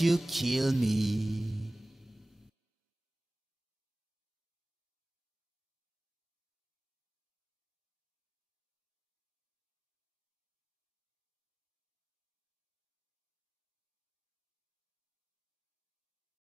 you